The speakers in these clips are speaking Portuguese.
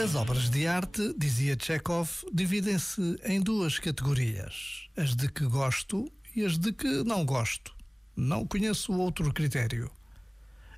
As obras de arte, dizia Chekhov, dividem-se em duas categorias: as de que gosto e as de que não gosto. Não conheço outro critério.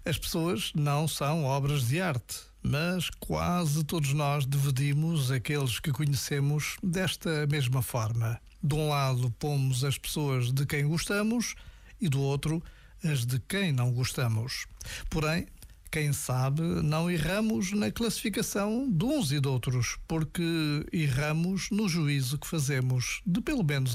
As pessoas não são obras de arte, mas quase todos nós dividimos aqueles que conhecemos desta mesma forma. De um lado, pomos as pessoas de quem gostamos e do outro, as de quem não gostamos. Porém, quem sabe não erramos na classificação de uns e de outros, porque erramos no juízo que fazemos de pelo menos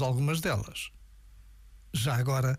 algumas delas. Já agora,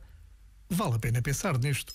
vale a pena pensar nisto.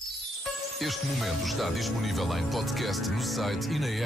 Este momento está disponível em podcast no site e na app.